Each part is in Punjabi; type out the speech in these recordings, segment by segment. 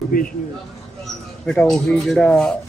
ਪੇਸ਼ ਨਹੀਂ ਹੋਇਆ। ਬੇਟਾ ਉਹੀ ਜਿਹੜਾ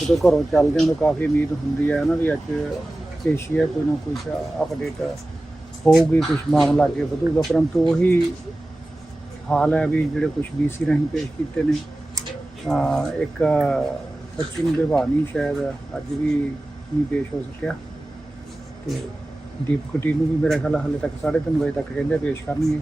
ਜਦੋਂ ਘਰੋਂ ਚੱਲਦੇ ਹਾਂ, ਉਦੋਂ ਕਾਫੀ ਉਮੀਦ ਹੁੰਦੀ ਹੈ ਨਾ ਵੀ ਅੱਜ ਪੇਸ਼ੀ ਹੈ ਕੋਈ ਨਾ ਕੋਈ ਅਪਡੇਟ ਹੋਊਗੀ ਕੁਝ ਮਾਮਲਾ ਅੱਗੇ ਵਧੂਗਾ। ਪਰੰਤੂ ਉਹੀ ਹਾਲ ਹੈ ਵੀ ਜਿਹੜੇ ਕੁਝ ਬੀਸੀ ਰਾਹੀਂ ਪੇਸ਼ ਕੀਤੇ ਨੇ ਇੱਕ ਸੱਚੀ ਨੂੰ ਵਿਭਾ ਸ਼ਾਇਦ ਅੱਜ ਵੀ ਨਹੀਂ ਪੇਸ਼ ਹੋ ਸਕਿਆ। ਤੇ ਦੀਪਕ ਟੀ ਨੂੰ ਵੀ ਮੇਰਾ ਖਿਆਲ ਹਾਲੇ ਤੱਕ 3:30 ਵਜੇ ਤੱਕ ਕਹਿੰਦੇ ਪੇਸ਼ ਕਰਨਗੇ।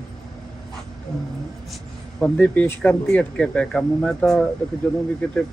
ਬੰਦੇ ਪੇਸ਼ ਕਰਨ ਤੇ ਹੀ ਅਟਕੇ ਪਏ ਕੰਮ। ਮੈਂ ਤਾਂ ਦੇਖੋ ਜਦੋਂ ਵੀ ਕਿਤੇ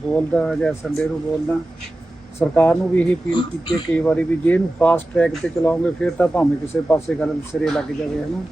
ਬੋਲਦਾ ਜਾਂ ਸੰਡੇ ਨੂੰ ਬੋਲਦਾ, ਸਰਕਾਰ ਨੂੰ ਵੀ ਇਹ ਅਪੀਲ ਕੀਤੀ ਹੈ ਕਈ ਵਾਰੀ ਵੀ ਜੇ ਇਹਨੂੰ ਫਾਸਟ ਟਰੈਕ ਤੇ ਚਲਾਉਂਗੇ ਫਿਰ ਤਾਂ ਭਾਵੇਂ ਕਿਸੇ ਪਾਸੇ ਗੱਲ ਸਿਰੇ ਲੱਗ ਜਾਵੇ ਹਨਾ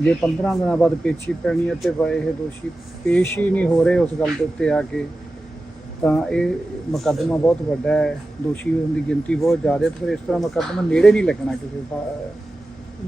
ਜੇ 15 ਦਿਨਾਂ ਬਾਅਦ ਪੇਸ਼ੀ ਪੈਣੀ ਹੈ ਤੇ ਇਹ ਦੋਸ਼ੀ ਪੇਸ਼ ਹੀ ਨਹੀਂ ਹੋ ਰਹੇ ਉਸ ਗੱਲ ਦੇ ਉੱਤੇ ਆ ਕੇ, ਤਾਂ ਇਹ ਮੁਕੱਦਮਾ ਬਹੁਤ ਵੱਡਾ ਹੈ। ਦੋਸ਼ੀ ਦੀ ਗਿਣਤੀ ਬਹੁਤ ਜ਼ਿਆਦਾ ਹੈ ਫਿਰ ਇਸ ਤਰ੍ਹਾਂ ਮੁਕੱਦਮਾ ਨੇੜੇ ਨਹੀਂ ਲੱਗਣਾ ਕਿਸੇ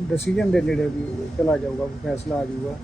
ਡਿਸੀਜਨ ਦੇ ਨੇੜੇ ਵੀ ਚਲਾ ਜਾਊਗਾ, ਕੋਈ ਫੈਸਲਾ ਆ ਜਾਊਗਾ।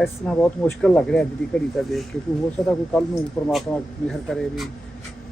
ਇਸ ਤਰ੍ਹਾਂ ਬਹੁਤ ਮੁਸ਼ਕਲ ਲੱਗ ਰਿਹਾ ਅੱਜ ਦੀ ਘੜੀ ਤਾਂ ਦੇਖ ਕੇ। ਕੋਈ ਹੋ ਸਕਦਾ ਕੋਈ ਕੱਲ ਨੂੰ ਪ੍ਰਮਾਤਮਾ ਮਿਹਰ ਕਰੇ ਵੀ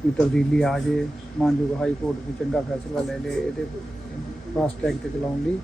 ਕੋਈ ਤਬਦੀਲੀ ਆ ਜੇ। ਮਾਨਯੋਗ ਹਾਈ ਕੋਰਟ ਕੋਈ ਚੰਗਾ ਫੈਸਲਾ ਲੈ ਲੇ ਇਹਦੇ ਫਾਸਟ ਟਰੈਕ ਤੇ ਚਲਾਉਣ ਲਈ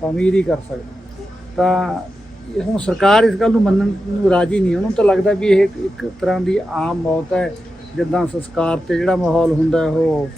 ਤਾਂ ਉਮੀਦ ਹੀ ਕਰ ਸਕਦਾ। ਤਾਂ ਇਹ ਹੁਣ ਸਰਕਾਰ ਇਸ ਗੱਲ ਨੂੰ ਮੰਨਣ ਨੂੰ ਰਾਜੀ ਨਹੀਂ, ਉਹਨੂੰ ਤਾਂ ਲੱਗਦਾ ਵੀ ਇਹ ਇੱਕ ਤਰ੍ਹਾਂ ਦੀ ਆਮ ਮੌਤ ਹੈ। ਜਿੱਦਾਂ ਸੰਸਕਾਰ ਤੇ ਜਿਹੜਾ ਮਾਹੌਲ ਹੁੰਦਾ, ਉਹ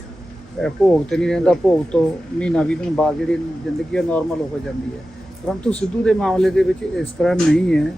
ਭੋਗ ਤੇ ਨਹੀਂ ਰਹਿੰਦਾ, ਭੋਗ ਤੋਂ ਮਹੀਨਾ ਵੀਹ ਦਿਨ ਬਾਅਦ ਜਿਹੜੀ ਜ਼ਿੰਦਗੀ ਹੈ ਨਾਰਮਲ ਹੋ ਜਾਂਦੀ ਹੈ। ਪਰੰਤੂ ਸਿੱਧੂ ਦੇ ਮਾਮਲੇ ਦੇ ਵਿੱਚ ਇਸ ਤਰ੍ਹਾਂ ਨਹੀਂ ਹੈ।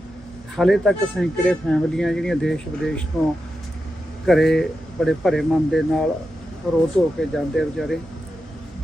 ਹਾਲੇ ਤੱਕ ਸੈਂਕੜੇ ਫੈਮਲੀਆਂ ਜਿਹੜੀਆਂ ਦੇਸ਼ ਵਿਦੇਸ਼ ਤੋਂ ਘਰੇ ਬੜੇ ਭਰੇ ਮਨ ਦੇ ਨਾਲ ਰੋ ਧੋ ਕੇ ਜਾਂਦੇ ਆ ਵਿਚਾਰੇ,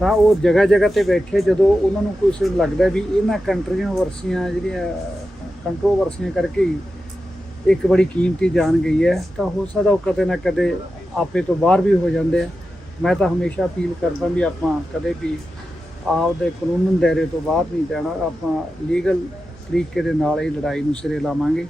ਤਾਂ ਉਹ ਜਗ੍ਹਾ ਜਗ੍ਹਾ ਤੇ ਬੈਠੇ ਜਦੋਂ ਉਹਨਾਂ ਨੂੰ ਕੁਝ ਲੱਗਦਾ ਵੀ ਇਹਨਾਂ ਕੰਟਰੀਆਂ ਵਰਸੀਆਂ ਜਿਹੜੀਆਂ ਕੰਟਰੋਵਰਸੀਆਂ ਕਰਕੇ ਹੀ ਇੱਕ ਬੜੀ ਕੀਮਤੀ ਜਾਨ ਗਈ ਹੈ, ਤਾਂ ਹੋ ਸਕਦਾ ਉਹ ਕਦੇ ਨਾ ਕਦੇ ਆਪੇ ਤੋਂ ਬਾਹਰ ਵੀ ਹੋ ਜਾਂਦੇ ਆ। ਮੈਂ ਤਾਂ ਹਮੇਸ਼ਾ ਅਪੀਲ ਕਰਦਾ ਵੀ ਆਪਾਂ ਕਦੇ ਵੀ ਆਪਦੇ ਕਾਨੂੰਨ ਦਾਇਰੇ ਤੋਂ ਬਾਹਰ ਨਹੀਂ ਜਾਣਾ ਆਪਾਂ ਲੀਗਲ ਤਰੀਕੇ ਦੇ ਨਾਲ ਇਹ ਲੜਾਈ ਨੂੰ ਸਿਰੇ ਲਾਵਾਂਗੇ।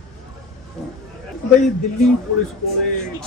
ਬਈ ਦਿੱਲੀ ਪੁਲਿਸ ਕੋਲੇ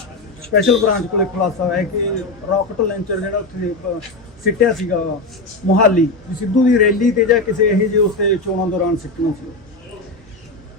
ਸਪੈਸ਼ਲ ਬ੍ਰਾਂਚ ਕੋਲੇ ਖੁਲਾਸਾ ਹੈ ਕਿ ਰਾਕਟ ਲਾਂਚਰ ਜਿਹੜਾ ਉੱਥੇ ਸਿੱਟਿਆ ਸੀਗਾ ਮੁਹਾਲੀ। ਸਿੱਧੂ ਦੀ ਰੈਲੀ ਤੇ ਜਾਂ ਕਿਸੇ ਇਹ ਜਿਹੇ ਉਸਤੇ ਚੋਣਾਂ ਦੌਰਾਨ ਸਿੱਟਣਾ ਸੀ।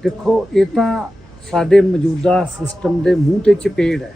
ਦੇਖੋ ਇਹ ਤਾਂ ਸਾਡੇ ਮੌਜੂਦਾ ਸਿਸਟਮ ਦੇ ਮੂੰਹ ਤੇ ਚਪੇੜ ਹੈ।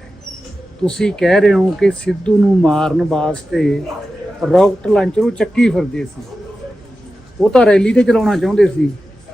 ਤੁਸੀਂ ਕਹਿ ਰਹੇ ਹੋ ਕਿ ਸਿੱਧੂ ਨੂੰ ਮਾਰਨ ਵਾਸਤੇ ਰਾਕਟ ਲਾਂਚਰ ਨੂੰ ਚੱਕੀ ਫਿਰਦੇ ਸੀ। ਉਹ ਤਾਂ ਰੈਲੀ ਤੇ ਚਲਾਉਣਾ ਚਾਹੁੰਦੇ ਸੀ,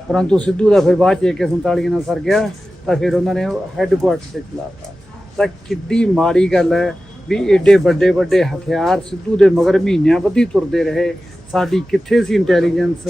ਪਰੰਤੂ ਸਿੱਧੂ ਦਾ ਫਿਰ ਬਾਅਦ ਚ AK47 ਨਾਲ ਸਰ ਗਿਆ, ਤਾਂ ਫਿਰ ਉਹਨਾਂ ਨੇ ਹੈੱਡਕੁਆਰਟਰ ਤੇ ਚਲਾਤਾ। ਤਾਂ ਕਿੱਡੀ ਮਾੜੀ ਗੱਲ ਹੈ ਵੀ ਏਡੇ ਵੱਡੇ ਵੱਡੇ ਹਥਿਆਰ ਸਿੱਧੂ ਦੇ ਮਗਰ ਮਹੀਨਿਆਂ ਬੱਧੀ ਤੁਰਦੇ ਰਹੇ। ਸਾਡੀ ਕਿੱਥੇ ਸੀ ਇੰਟੈਲੀਜੈਂਸ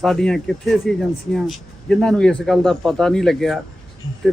ਸਾਡੀਆਂ ਕਿੱਥੇ ਸੀ ਏਜੰਸੀਆਂ? ਜਿਨ੍ਹਾਂ ਨੂੰ ਇਸ ਗੱਲ ਦਾ ਪਤਾ ਨਹੀਂ ਲੱਗਿਆ। ਤੇ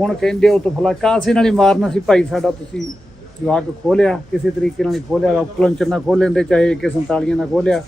ਹੁਣ ਕਹਿੰਦੇ ਉਹ ਤਾਂ ਫਲਾ ਕਾਸੇ ਨਾਲ ਹੀ ਮਾਰਨਾ ਸੀ, ਭਾਈ ਸਾਡਾ ਤੁਸੀਂ ਜਵਾਕ ਖੋਲਿਆ, ਕਿਸੇ ਤਰੀਕੇ ਨਾਲ ਹੀ ਖੋਲਿਆ ਕਲੰਚਰ ਨਾਲ ਖੋਲ ਲੈਂਦੇ, ਚਾਹੇ AK47 ਨਾਲ ਖੋਲਿਆ।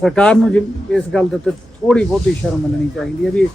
ਸਰਕਾਰ ਨੂੰ ਜਿ- ਇਸ ਗੱਲ ਦੇ ਉੱਤੇ ਥੋੜੀ ਬਹੁਤੀ ਸ਼ਰਮ ਮੰਨਣੀ ਚਾਹੀਦੀ ਹੈ ਵੀ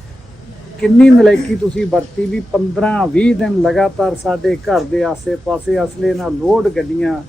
ਕਿੰਨੀ ਨਲਾਇਕੀ ਤੁਸੀਂ ਵਰਤੀ ਵੀ 15 20 ਦਿਨ ਲਗਾਤਾਰ ਸਾਡੇ ਘਰ ਦੇ ਆਸੇ-ਪਾਸੇ ਅਸਲੇ ਨਾਲ ਲੋਡ ਗੱਡੀਆਂ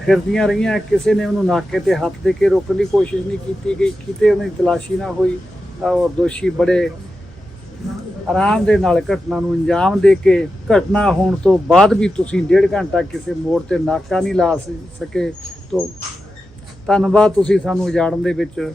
ਫਿਰਦੀਆਂ ਰਹੀਆਂ, ਕਿਸੇ ਨੇ ਉਹਨੂੰ ਨਾਕੇ ਤੇ ਹੱਥ ਦੇ ਕੇ ਰੋਕਣ ਦੀ ਕੋਸ਼ਿਸ਼ ਨਹੀਂ ਕੀਤੀ ਗਈ, ਕਿਤੇ ਉਹਦੀ ਤਲਾਸ਼ੀ ਨਾ ਹੋਈ ਔਰ ਦੋਸ਼ੀ ਬੜੇ ਆਰਾਮ ਦੇ ਨਾਲ ਘਟਨਾ ਨੂੰ ਅੰਜਾਮ ਦੇ ਕੇ ਘਟਨਾ ਹੋਣ ਤੋਂ ਬਾਅਦ ਵੀ ਤੁਸੀਂ ਡੇਢ ਘੰਟਾ ਕਿਸੇ ਮੋੜ ਤੇ ਨਾਕਾ ਨਹੀਂ ਲਾ ਸਕੇ ਤੋਂ ਧੰਨਵਾਦ ਤੁਸੀਂ ਸਾਨੂੰ ਉਜਾੜਨ ਦੇ ਵਿੱਚ।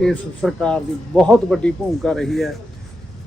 ਇਸ ਸਰਕਾਰ ਦੀ ਬਹੁਤ ਵੱਡੀ ਭੂਮਿਕਾ ਰਹੀ ਹੈ।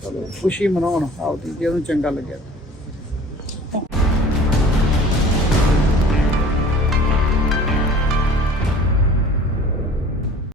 ਚਲੋ, ਖੁਸ਼ੀ ਮਨਾਉਣ। ਆਪਦੀ ਜੇ ਉਹਨੂੰ ਚੰਗਾ ਲੱਗਿਆ।